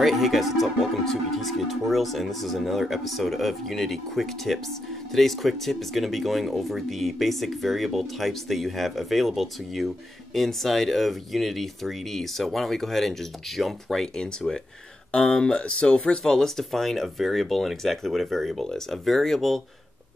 Alright, hey guys, what's up? Welcome to Eteeski Tutorials, and this is another episode of Unity Quick Tips. Today's quick tip is going to be going over the basic variable types that you have available to you inside of Unity 3D. So why don't we go ahead and just jump right into it. Um, so first of all, let's define a variable and exactly what a variable is. A variable,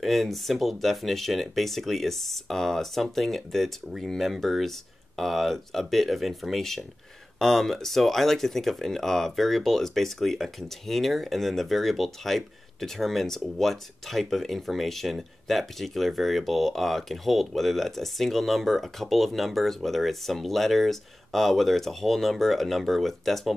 in simple definition, basically is uh, something that remembers uh, a bit of information. Um, so I like to think of a uh, variable as basically a container, and then the variable type determines what type of information that particular variable uh, can hold, whether that's a single number, a couple of numbers, whether it's some letters, uh, whether it's a whole number, a number with decimal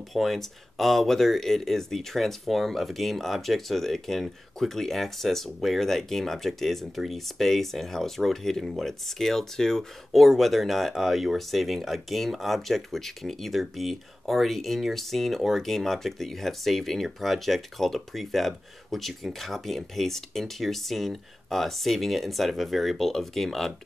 points, uh, whether it is the transform of a game object so that it can quickly access where that game object is in 3D space and how it's rotated and what it's scaled to, or whether or not uh, you are saving a game object which can either be already in your scene or a game object that you have saved in your project called a prefab, which you can copy and paste into your scene uh, saving it inside of a variable of game ob-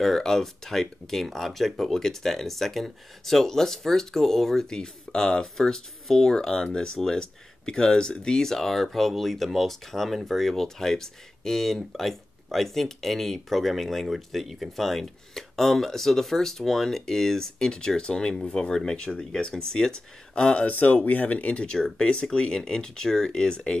or of type game object, but we'll get to that in a second. So let's first go over the uh, first four on this list because these are probably the most common variable types in I I think any programming language that you can find. Um, so the first one is integer. So let me move over to make sure that you guys can see it. Uh, so we have an integer. Basically, an integer is a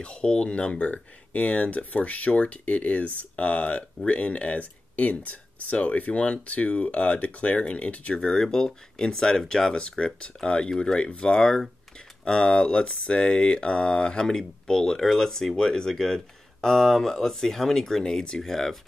whole number, and for short, it is uh, written as int. So if you want to uh, declare an integer variable inside of JavaScript, uh, you would write var. Uh, let's say uh, how many bullet, or let's see what is a good. Um, let's see how many grenades you have.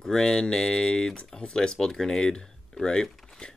Grenades. Hopefully, I spelled grenade right.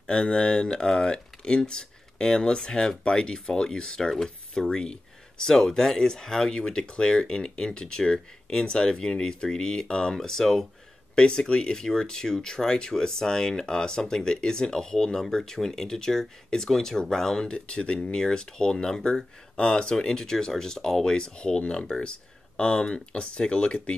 And then uh, int, and let's have by default you start with three. So that is how you would declare an integer inside of Unity 3D. Um, so basically, if you were to try to assign uh, something that isn't a whole number to an integer, it's going to round to the nearest whole number. Uh, so integers are just always whole numbers. Um, let's take a look at the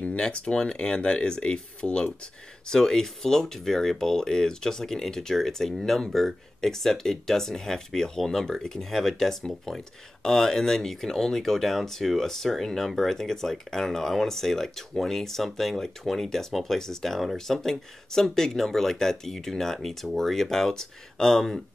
next one, and that is a float. So a float variable is just like an integer, it's a number, except it doesn't have to be a whole number. It can have a decimal point. Uh, and then you can only go down to a certain number. I think it's like, I don't know, I want to say like 20 something, like 20 decimal places down or something, some big number like that that you do not need to worry about. Um,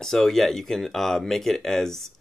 so yeah, you can uh, make it as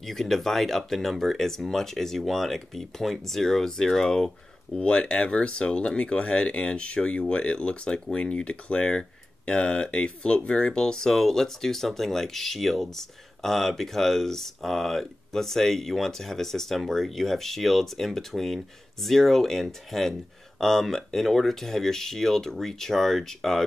you can divide up the number as much as you want. It could be 0.00 whatever. So let me go ahead and show you what it looks like when you declare uh, a float variable. So let's do something like shields uh, because uh, let's say you want to have a system where you have shields in between 0 and 10. Um, in order to have your shield recharge uh,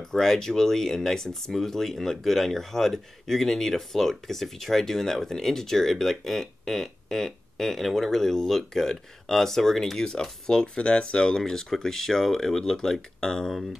gradually and nice and smoothly and look good on your HUD, you're going to need a float because if you try doing that with an integer, it'd be like eh, eh, eh, eh, and it wouldn't really look good. Uh, so we're going to use a float for that. So let me just quickly show. It would look like um,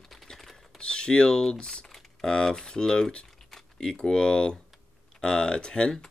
shields uh, float equal uh, 10.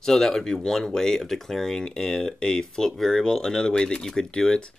So that would be one way of declaring a, a float variable. Another way that you could do it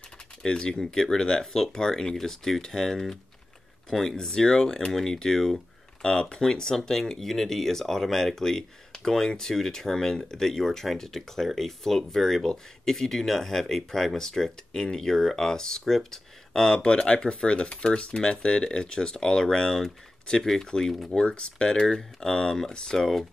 is you can get rid of that float part and you can just do 10.0 and when you do uh, point something, Unity is automatically going to determine that you are trying to declare a float variable if you do not have a pragma strict in your uh, script. Uh, but I prefer the first method. It's just all around typically works better. Um, so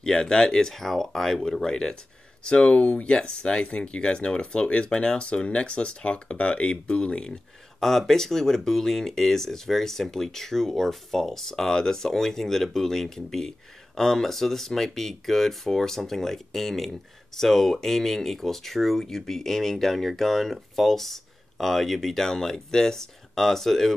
yeah, that is how I would write it. So yes, I think you guys know what a float is by now. So next let's talk about a boolean. Uh, basically what a boolean is is very simply true or false. Uh, that's the only thing that a boolean can be. Um, so this might be good for something like aiming. So aiming equals true, you'd be aiming down your gun. False, uh, you'd be down like this. Uh, so it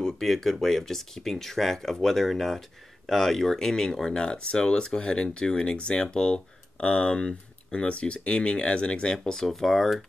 would be a good way of just keeping track of whether or not uh, you're aiming or not. So let's go ahead and do an example. Um, and let's use aiming as an example. So var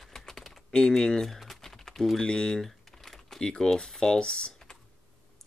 aiming boolean equal false,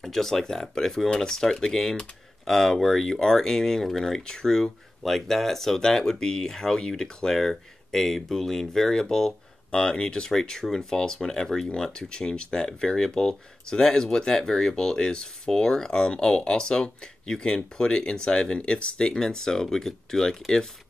just like that. But if we want to start the game uh, where you are aiming, we're going to write true like that. So that would be how you declare a boolean variable. Uh, and you just write true and false whenever you want to change that variable. So that is what that variable is for. Um, oh, also, you can put it inside of an if statement. So we could do like if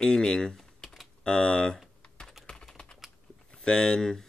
aiming uh, then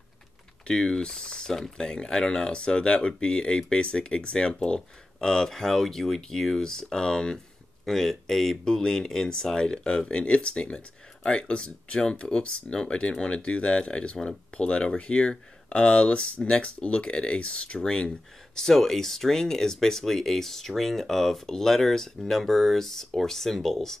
do something. I don't know. So that would be a basic example of how you would use um, a boolean inside of an if statement. All right, let's jump. Oops, no, I didn't want to do that. I just want to pull that over here. Uh, let's next look at a string. So a string is basically a string of letters, numbers, or symbols.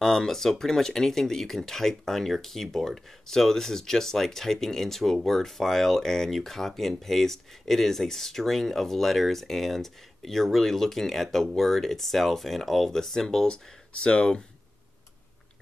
Um, so pretty much anything that you can type on your keyboard. So this is just like typing into a Word file and you copy and paste. It is a string of letters and you're really looking at the word itself and all the symbols. So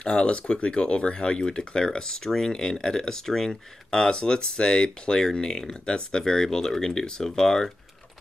uh, let's quickly go over how you would declare a string and edit a string. Uh, so let's say player name. That's the variable that we're going to do. So var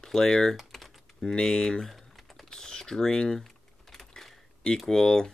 player name string equal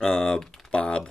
uh, Bob.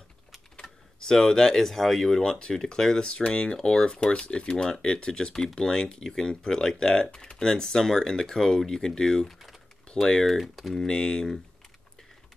So that is how you would want to declare the string, or of course, if you want it to just be blank, you can put it like that. And then somewhere in the code, you can do player name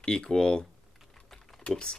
equal, whoops,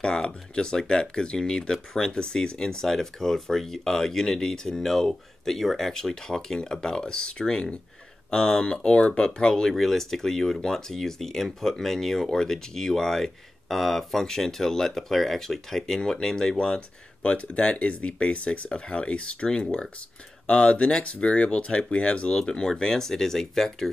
Bob, just like that, because you need the parentheses inside of code for uh, Unity to know that you are actually talking about a string. Um, or, but probably realistically, you would want to use the input menu or the GUI uh, function to let the player actually type in what name they want. But that is the basics of how a string works. Uh, the next variable type we have is a little bit more advanced. It is a vector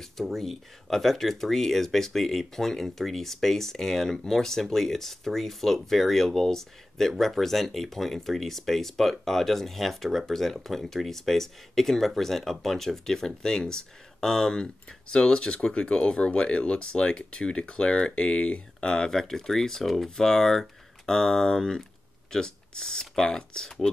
3. A vector 3 is basically a point in 3D space, and more simply, it's three float variables that represent a point in 3D space, but uh, doesn't have to represent a point in 3D space. It can represent a bunch of different things. Um, so let's just quickly go over what it looks like to declare a uh, vector 3. So var, um, just spot. We'll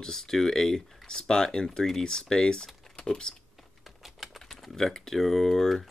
just do a spot in 3D space. Oops. Vector.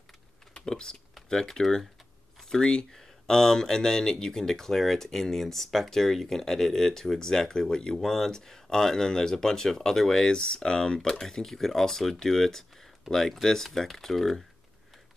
Oops. Vector 3. Um, and then you can declare it in the inspector. You can edit it to exactly what you want. Uh, and then there's a bunch of other ways, um, but I think you could also do it like this vector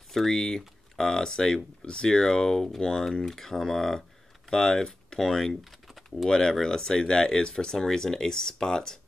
3, uh, say 0, 1, comma 5 point whatever. Let's say that is for some reason a spot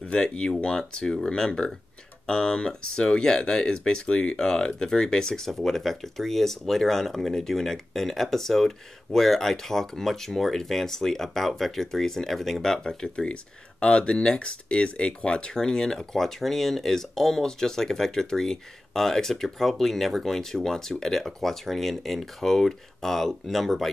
that you want to remember. Um, so yeah, that is basically uh, the very basics of what a vector 3 is. Later on, I'm going to do an, an episode where I talk much more advancedly about vector 3s and everything about vector 3s. Uh, the next is a quaternion. A quaternion is almost just like a vector 3, uh, except you're probably never going to want to edit a quaternion in code uh, number by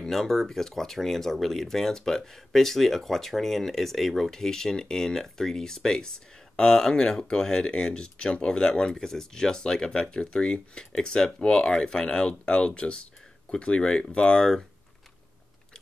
number because quaternions are really advanced, but basically a quaternion is a rotation in 3D space. Uh, I'm going to go ahead and just jump over that one because it's just like a vector 3, except, well, alright, fine, I'll, I'll just quickly write var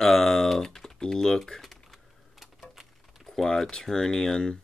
uh, look quaternion,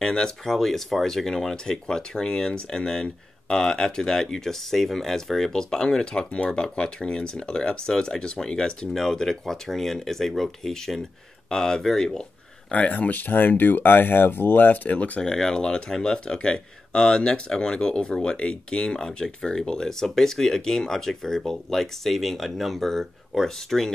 and that's probably as far as you're going to want to take quaternions, and then uh, after that, you just save them as variables. But I'm going to talk more about quaternions in other episodes. I just want you guys to know that a quaternion is a rotation uh, variable. All right, how much time do I have left? It looks like I got a lot of time left. Okay, uh, next I want to go over what a game object variable is. So basically a game object variable, like saving a number or a string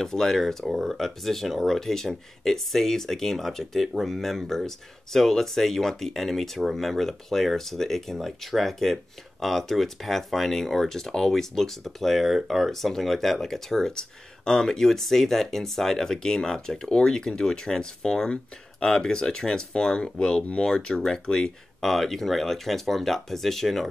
of letters or a position or rotation, it saves a game object. It remembers. So let's say you want the enemy to remember the player so that it can like track it uh, through its pathfinding or just always looks at the player or something like that, like a turret um, you would save that inside of a game object, or you can do a transform uh, because a transform will more directly. Uh, you can write like transform.position or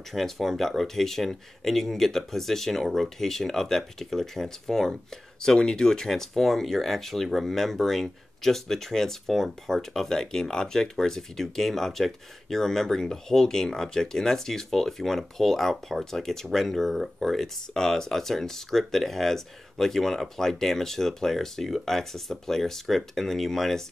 transform.rotation, and you can get the position or rotation of that particular transform. So when you do a transform, you're actually remembering just the transform part of that game object. Whereas if you do game object, you're remembering the whole game object, and that's useful if you want to pull out parts like its render or its uh, a certain script that it has. Like you want to apply damage to the player, so you access the player script, and then you minus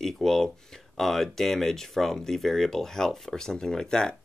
equal uh, damage from the variable health or something like that.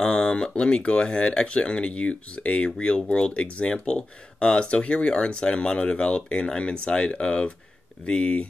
Um, let me go ahead. Actually, I'm going to use a real world example. Uh, so here we are inside of MonoDevelop, and I'm inside of the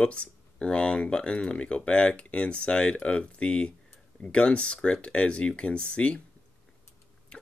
whoops, wrong button. Let me go back inside of the gun script as you can see.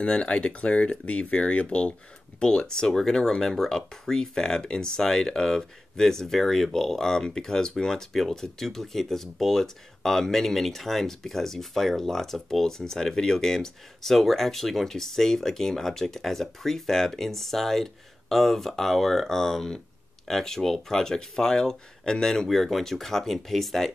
and then I declared the variable bullets. So we're going to remember a prefab inside of this variable um, because we want to be able to duplicate this bullet uh, many, many times because you fire lots of bullets inside of video games. So we're actually going to save a game object as a prefab inside of our um, actual project file, and then we are going to copy and paste that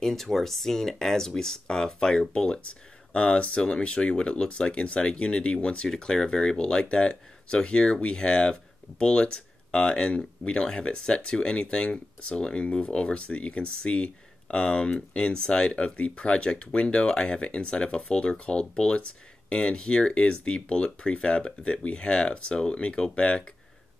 into our scene as we uh, fire bullets. Uh, so let me show you what it looks like inside of Unity once you declare a variable like that. So here we have bullet, uh, and we don't have it set to anything. So let me move over so that you can see um, inside of the project window. I have it inside of a folder called bullets, and here is the bullet prefab that we have. So let me go back.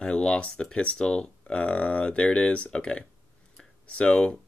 I lost the pistol. Uh, there it is. Okay. So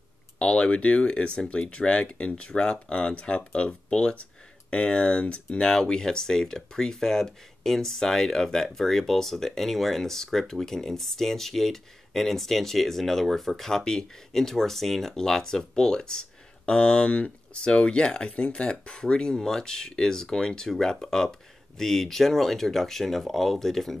all I would do is simply drag and drop on top of bullet and now we have saved a prefab inside of that variable so that anywhere in the script we can instantiate and instantiate is another word for copy into our scene lots of bullets um, so yeah i think that pretty much is going to wrap up the general introduction of all the different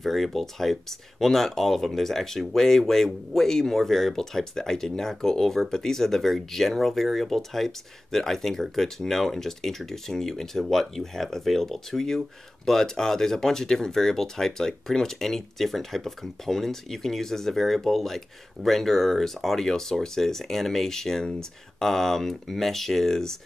variable types. Well, not all of them. There's actually way, way, way more variable types that I did not go over, but these are the very general variable types that I think are good to know and just introducing you into what you have available to you. But uh, there's a bunch of different variable types, like pretty much any different type of component you can use as a variable, like renderers, audio sources, animations, um, meshes,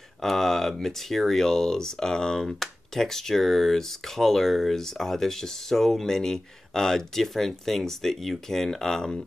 uh, materials, um, textures, colors. Uh, there's just so many uh, different things that you can um,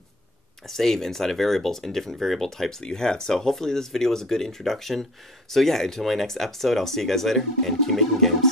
save inside of variables and different variable types that you have. So hopefully this video was a good introduction. So yeah, until my next episode, I'll see you guys later and keep making games.